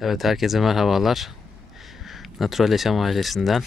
Evet herkese merhabalar. Natural Yaşam ailesinden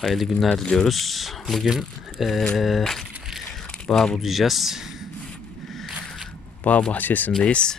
hayırlı günler diliyoruz. Bugün eee bağ budayacağız. Bağ bahçesindeyiz.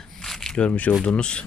Görmüş olduğunuz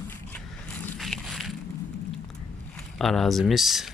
arazimiz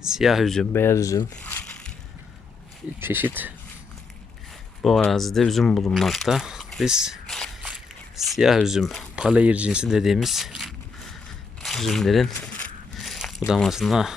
siyah üzüm, beyaz üzüm çeşit bu arazide üzüm bulunmakta. Biz siyah üzüm, palayır cinsi dediğimiz üzümlerin budamasına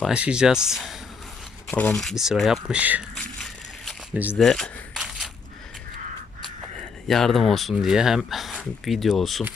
başlayacağız. Babam bir sıra yapmış. Biz de yardım olsun diye hem video olsun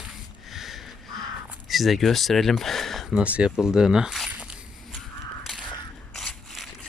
size gösterelim nasıl yapıldığını.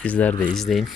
Sizler de izleyin.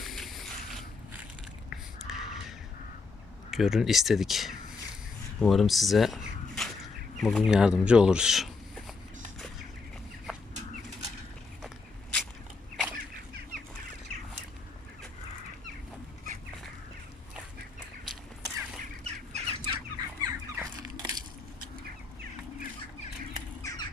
Görün istedik. Umarım size bugün yardımcı oluruz.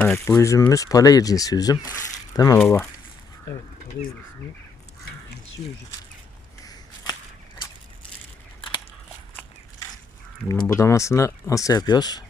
Evet bu üzümümüz palayır cinsi üzüm. Değil mi baba? Evet, para yarısını kesiyoruz. Bunun budamasını nasıl yapıyoruz?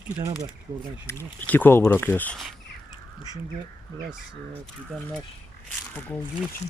İki tane bıraktık oradan şimdi. İki kol bırakıyoruz. Bu şimdi biraz e, fidanlar çok olduğu için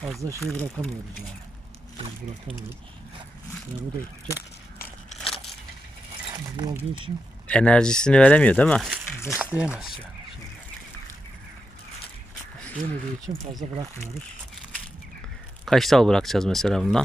fazla şey bırakamıyoruz yani. Biz bırakamıyoruz. Mesela bu da gidecek. Bu olduğu için Enerjisini veremiyor değil mi? besleyemez yani. Şimdi. Besleyemediği için fazla bırakmıyoruz. Kaç dal bırakacağız mesela bundan?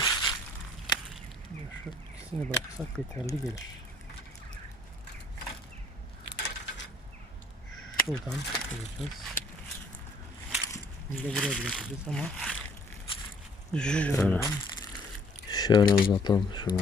Şu ikisini bıraksak yeterli gelir. Şuradan koyacağız. Bunu da buraya bırakacağız ama Şöyle. Şöyle uzatalım şunu.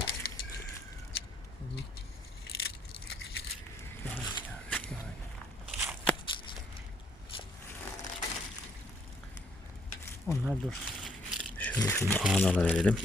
Daha iyi. Onlar dur. Şunu şunu ağına verelim.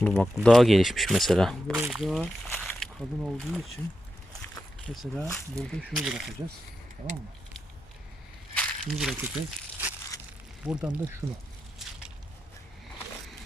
Bu bak bu daha gelişmiş mesela. Biraz daha kalın olduğu için mesela burada şunu bırakacağız. Tamam mı? Şunu bırakacağız. Buradan da şunu.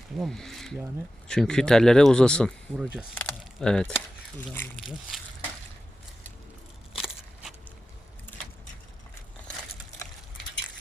Tamam mı? Yani Çünkü tellere uzasın. vuracağız. Ha, Evet. Şuradan vuracağız.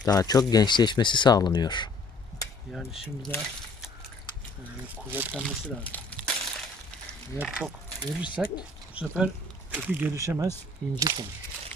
Daha çok gençleşmesi sağlanıyor. Yani şimdi daha e, kuvvetlenmesi lazım. Eğer çok verirsek bu sefer kökü gelişemez, ince kalır.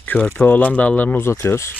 Körpe olan dallarını uzatıyoruz.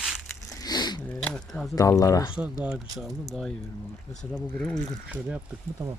Ee, evet Dallara. dallar olsa daha güzel olur, daha iyi verim olur. Mesela bu buraya uygun. Şöyle yaptık mı tamam.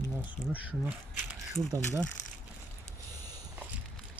Ondan sonra şunu şuradan da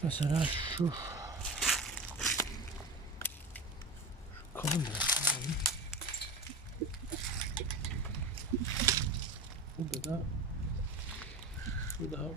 mesela şu kalın biraz. Burada da şu daha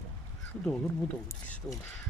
şu da olur, bu da olur. İkisi de olur.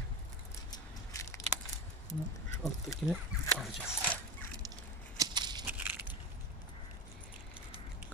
Bunu şu alttakini alacağız.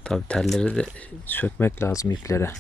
Tabi telleri de sökmek lazım iplere.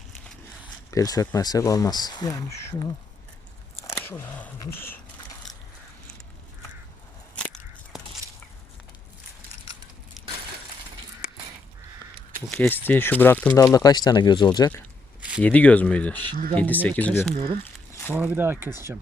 İpleri sökmezsek olmaz. Yani şunu şöyle alıyoruz. Bu kestiğin şu bıraktığın dalda kaç tane göz olacak? 7 göz müydü? Şimdi ben 7 bunları 8 göz. Sonra bir daha keseceğim.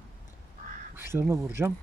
Uçlarını vuracağım.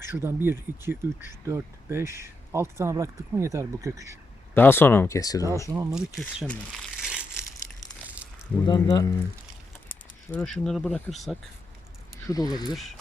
Şuradan 1, 2, 3, 4, 5, 6 tane bıraktık mı yeter bu kök için. Daha sonra mı kesiyoruz Daha sonra onları keseceğim ben. Buradan da Hmm, şöyle şunları bırakırsak şu da olabilir.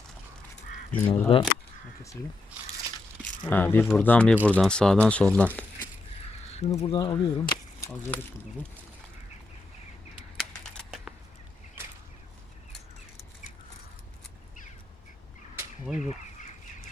Bunları da keselim. Da ha, bir buradan bir buradan sağdan soldan. Şunu buradan alıyorum. Hazırlık burada bu. Olay bu.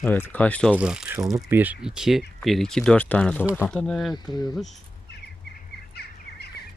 Evet kaç dal bırakmış olduk? 1, 2, 1, 2, 4 tane toplam. tane kırıyoruz.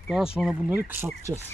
Daha sonra bunları kısaltacağız.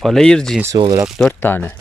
Player cinsi olarak 4 tane.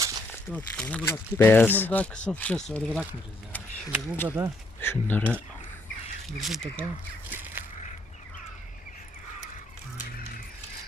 Dört tane bıraktık. Beyaz. Bunları daha kısaltacağız. Öyle bırakmayacağız yani. Şimdi burada da Şunları burada da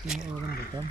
şunu alalım buradan.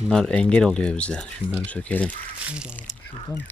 bunlar engel oluyor bize. Şunları sökelim. Şunu da alalım şuradan.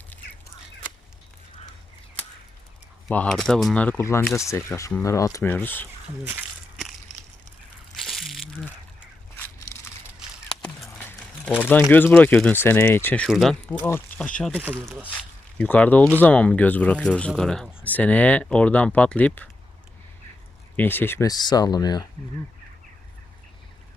Baharda bunları kullanacağız tekrar. Bunları atmıyoruz. Evet. Oradan göz bırakıyordun seneye için şuradan. Bu alt aşağıda kalıyor biraz. Yukarıda olduğu zaman mı göz bırakıyoruz yukarıda yukarı? olsun. Seneye oradan patlayıp gençleşmesi sağlanıyor. Hı hı.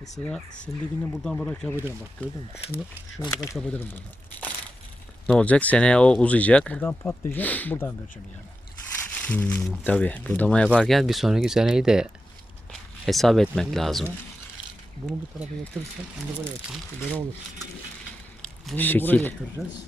Mesela senin dediğini buradan bırakabilirim bak gördün mü? Şunu şunu bırakabilirim buradan. Ne olacak? Seneye o uzayacak. Buradan patlayacak, buradan vereceğim yani. Hmm, tabii. Budama yaparken bir sonraki seneyi de hesap etmek Bunu lazım. Bunu bu tarafa yatırırsak, bunu da böyle yatırırız. Böyle olur. Bunu Şekil. buraya yatıracağız.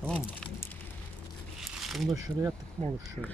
Tamam mı? Bunu da şuraya yattık mı olur şöyle.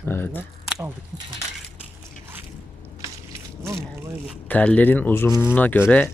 Şunu Evet. aldık mı olur. Tamam mı? Olay bu. Tellerin uzunluğuna göre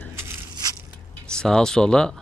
sağa sola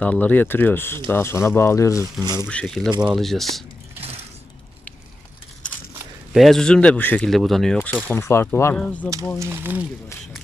dalları yatırıyoruz. Daha sonra bağlıyoruz bunları bu şekilde bağlayacağız. Beyaz üzüm de bu şekilde budanıyor. Yoksa fonu farkı var mı? Biraz da boynu bunun gibi aşağı.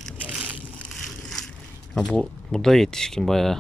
Ha, bu, bu da yetişkin bayağı.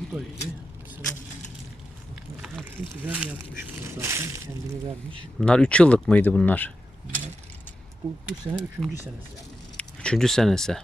Bu da iyi. Mesela ha, şu güzel yapmış bu zaten. Kendini vermiş. Bunlar 3 yıllık mıydı bunlar? Bu, bu sene üçüncü senesi. 3. senesi.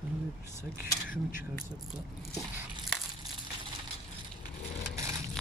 Şunu verirsek, şunu çıkarsak da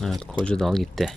Evet koca dal gitti.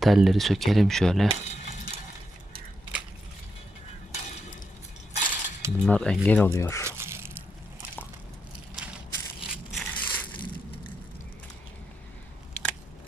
Telleri sökelim şöyle. Bunlar engel oluyor.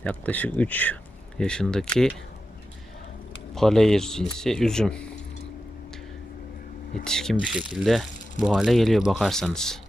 Yaklaşık 3 yaşındaki Palayer cinsi üzüm. Yetişkin bir şekilde bu hale geliyor bakarsanız.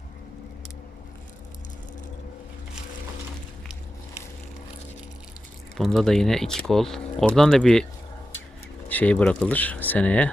Bunda da yine iki kol. Oradan da bir şey bırakılır seneye.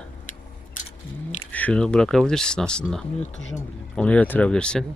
Şunu bırakabilirsin aslında. Bunu yatıracağım buraya. Onu yatırabilirsin. Aha,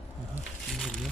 bunu buraya.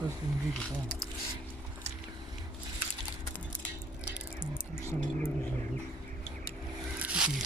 Biraz inceydi tamam mı? Şunu yatırsam buraya güzel olur. Şimdi.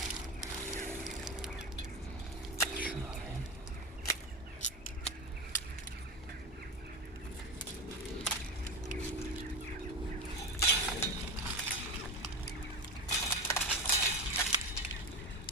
Şunu alayım.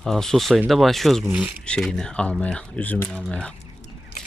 Ağustos ayında başlıyoruz bunun şeyini almaya, üzümünü almaya.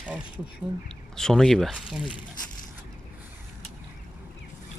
Ağustos'un Sonu gibi. sonu gibi.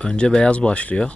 Önce beyaz başlıyor.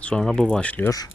Sonra bu başlıyor.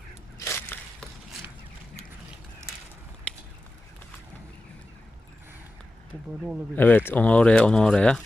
Bu böyle olabilir. Evet onu oraya onu oraya.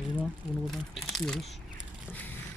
Buradan, bunu buradan kesiyoruz.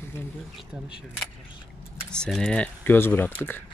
Şuradan da iki tane şey yapıyoruz. Seneye göz bıraktık.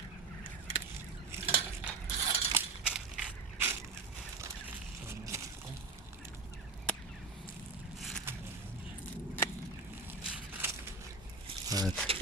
Evet.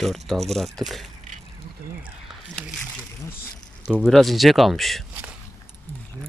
Dört dal bıraktık. Burada, burada ince biraz. Bu biraz ince kalmış. İnce.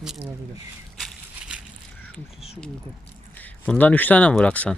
Şu, şu olabilir. Şu ikisi uygun. Bundan üç tane mi bıraksan?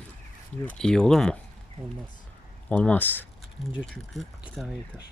Yok İyi olur mu? olmaz. Olmaz. İnce çünkü iki tane yeter.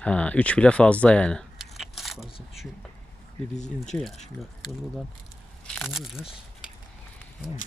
Ha, üç bile fazla yani. Fazla. Şu bir diz ince ya. Şimdi buradan alacağız. Tamam mı?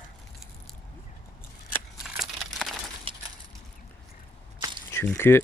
Çünkü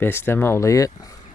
besleme olayı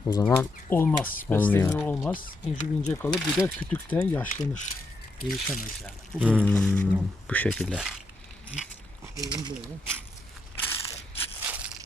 o zaman Olmaz. Olmuyor. Besleme olmaz. İnce ince kalır. Bir de kütükte yaşlanır. Gelişemez yani. Bu hmm, bu şekilde.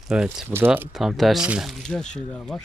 Evet bu da tam Burada tersine. Güzel şeyler var.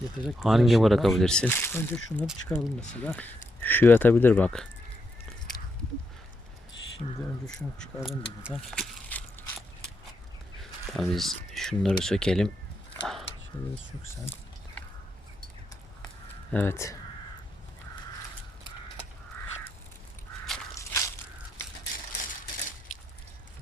Yatacak Hangi bırakabilirsin? Önce şunları çıkaralım mesela. Şu yatabilir bak. Şimdi önce şunu çıkaralım buradan. Tamam, biz şunları sökelim. Şöyle sök sen. Evet.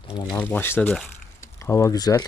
Damalar başladı. Hava güzel.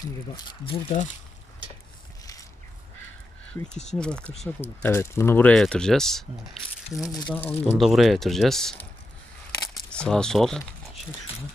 Şimdi bak burada şu ikisini bırakırsak olur. Evet bunu buraya yatıracağız. Şunu buradan alıyoruz. Bunu da buraya yatıracağız. Sağ sol. Çek şunu.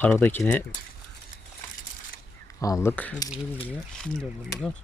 Aradakini aldık. Bu buraya buraya. Şunu da buradan.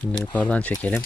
Şimdi yukarıdan çekelim.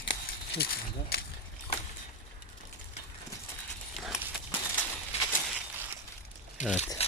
Çek şunu. Evet.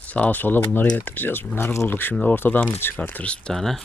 Sağa sola bunları yatıracağız. Bunları bulduk. Şimdi ortadan da çıkartırız bir tane.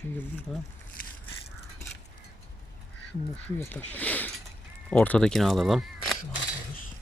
Şimdi burada şunu şu yatar. Ortadakini alalım. Şunu alıyoruz.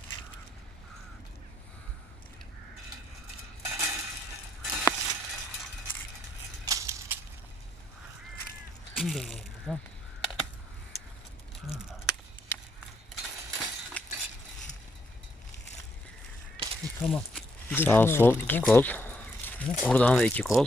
Şunu da alalım buradan. Bu tamam. Sağ sol iki buradan. kol. Oradan da iki kol.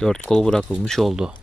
Dört kol bırakılmış oldu.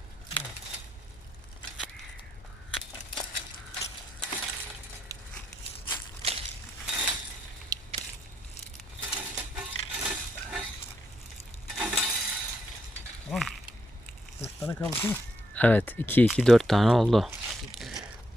Dört tane kaldı değil mi? Evet 2 2 4 tane oldu.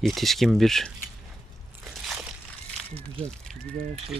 Yetişkin bir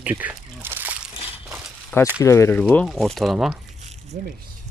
tük. Kaç kilo verir bu ortalama? Bilemeyiz.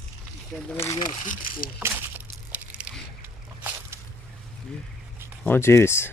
O ceviz.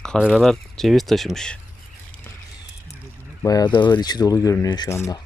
Kargalar ceviz taşımış. Bayağı da ağır içi dolu görünüyor şu anda. Bunu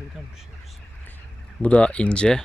buradan bir şey yapsın. Bu da ince.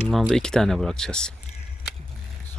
Bundan da iki tane bırakacağız.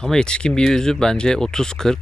Ama yetişkin bir yüzü bence 30-40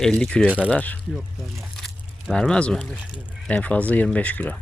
50 kiloya kadar Yok vermem. vermez mi? 25 kilo ver. En fazla 25 kilo.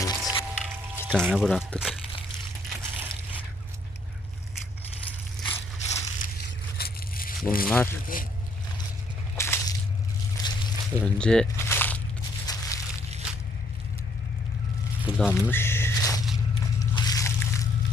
Evet. iki tane bıraktık. Bunlar önce budanmış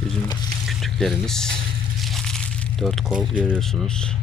üzüm kütüklerimiz. Dört kol görüyorsunuz.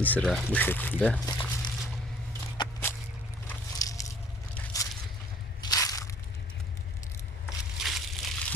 Bir sıra bu şekilde.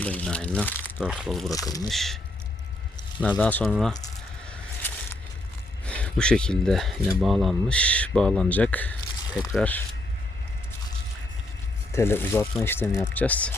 Da yine aynı. Dört kol bırakılmış. Daha sonra bu şekilde yine bağlanmış bağlanacak. Tekrar tele uzatma işlemi yapacağız.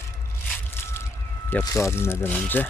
Yaprağı binmeden önce.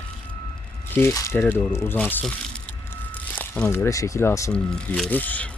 Ki tele doğru uzansın. Ona göre şekil alsın diyoruz.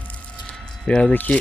Bir yerdeki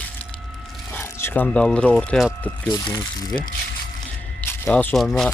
çıkan dalları ortaya attık gördüğünüz gibi. Daha sonra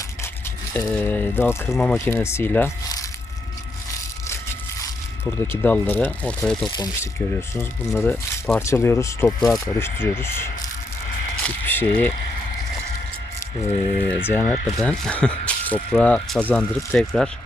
eee, dal kırma makinesiyle buradaki dalları ortaya toplamıştık görüyorsunuz. Bunları parçalıyoruz, toprağa karıştırıyoruz. Hiçbir şeyi eee ziyan etmeden toprağa kazandırıp tekrar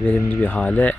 verimli bir hale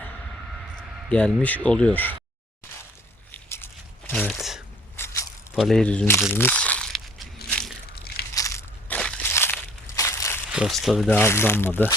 gelmiş oluyor. Evet. Paleyir üzümlerimiz. Burası tabi daha budanmadı.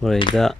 Burayı da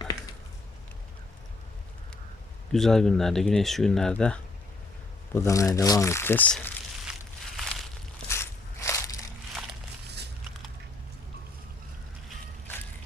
güzel günlerde, güneşli günlerde budamaya devam edeceğiz.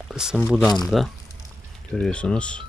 Kısım budandı. Görüyorsunuz.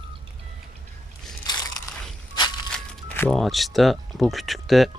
Bu ağaçta, bu kütükte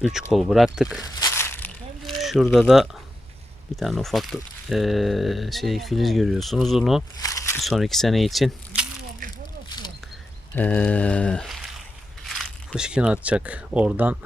üç kol bıraktık. Şurada da bir tane ufak şey filiz görüyorsunuz. Onu bir sonraki sene için eee, fışkın atacak. Oradan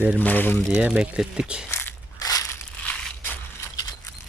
verim alalım diye beklettik.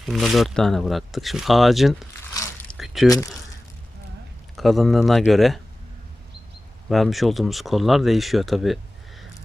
Bunda 4 tane bıraktık. Şimdi ağacın kütüğün kalınlığına göre vermiş olduğumuz kollar değişiyor tabi.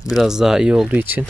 Biraz daha iyi olduğu için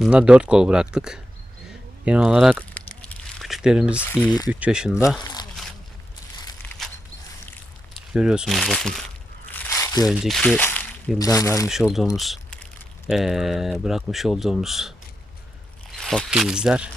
bunda 4 kol bıraktık. Genel olarak küçüklerimiz iyi 3 yaşında. Görüyorsunuz bakın. Bir önceki yıldan vermiş olduğumuz eee, bırakmış olduğumuz ufak izler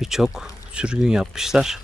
birçok sürgün yapmışlar.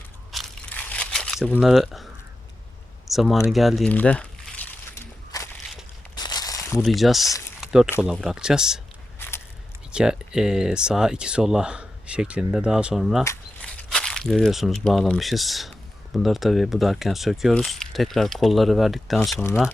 İşte bunları zamanı geldiğinde budayacağız. Dört kola bırakacağız. İki eee, sağa iki sola şeklinde daha sonra görüyorsunuz bağlamışız. Bunları tabi budarken söküyoruz. Tekrar kolları verdikten sonra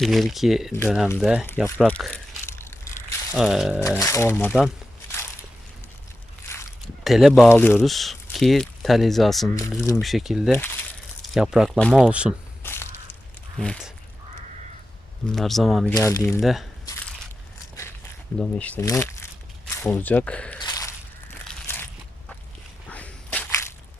ileriki dönemde yaprak olmadan tele bağlıyoruz ki tel hizasında düzgün bir şekilde yapraklama olsun. Evet. Bunlar zamanı geldiğinde budama işlemi olacak.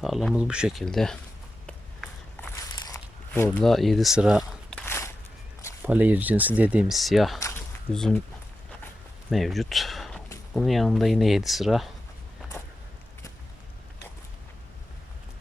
Tarlamız bu şekilde. Burada 7 sıra paleyir cinsi dediğimiz siyah üzüm mevcut. Bunun yanında yine 7 sıra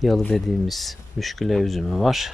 yalı dediğimiz müşküle üzümü var.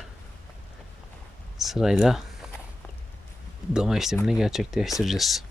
Sırayla dama işlemini gerçekleştireceğiz.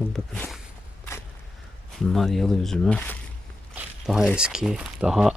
Bakın. Bunlar yalı üzümü. Daha eski, daha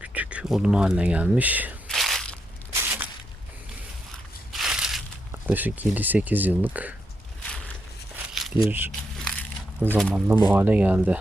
küçük odun haline gelmiş. yaklaşık 7-8 yıllık bir zamanla bu hale geldi.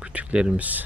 Küçüklerimiz.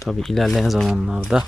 Tabi ilerleyen zamanlarda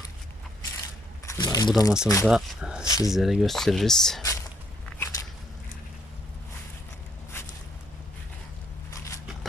budamasını da sizlere gösteririz.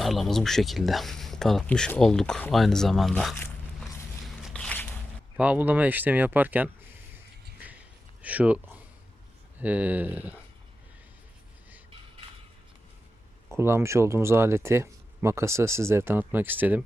Tarlamız bu şekilde tanıtmış olduk aynı zamanda. Bağbulama işlemi yaparken şu eee, kullanmış olduğumuz aleti makası sizlere tanıtmak istedim.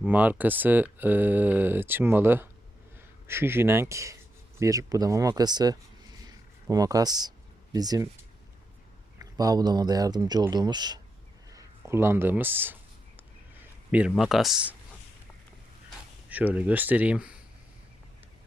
Markası eee Çin malı Shujineng bir budama makası. Bu makas bizim bağ budamada yardımcı olduğumuz kullandığımız bir makas. Şöyle göstereyim.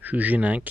Shujineng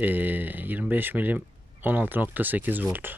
e, 25 milim 16.8 volt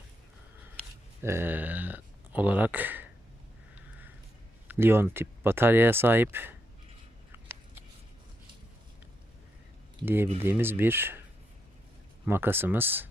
e, olarak Lion tip bataryaya sahip diyebildiğimiz bir makasımız.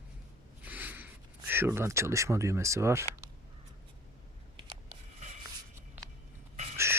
Şuradan çalışma düğmesi var.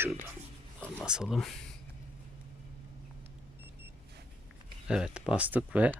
Şuradan basalım. Evet bastık ve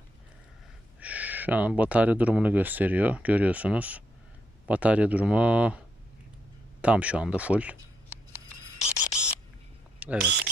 şu an batarya durumunu gösteriyor. Görüyorsunuz. Batarya durumu tam şu anda full. Evet.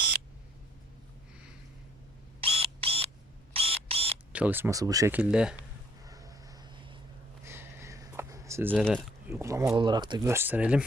Çalışması bu şekilde. Sizlere uygulamalı olarak da gösterelim.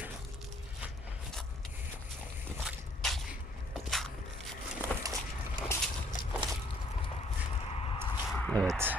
Evet.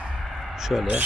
Şöyle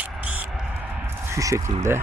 şu şekilde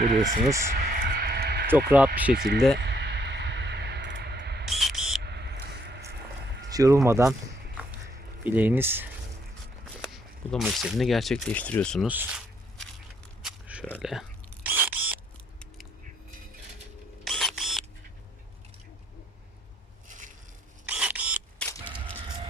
görüyorsunuz. Çok rahat bir şekilde hiç yorulmadan bileğiniz budama işlemini gerçekleştiriyorsunuz. Şöyle.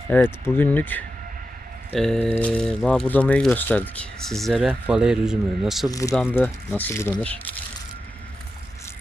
Evet bugünlük eee bağ budamayı gösterdik. Sizlere balayır üzümü nasıl budandı, nasıl budanır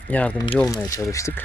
yardımcı olmaya çalıştık.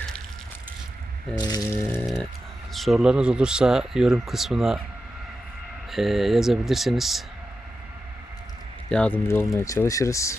Eee, sorularınız olursa yorum kısmına eee, yazabilirsiniz. Yardımcı olmaya çalışırız.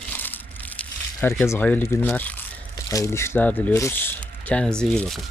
Herkese hayırlı günler, hayırlı işler diliyoruz. Kendinize iyi bakın.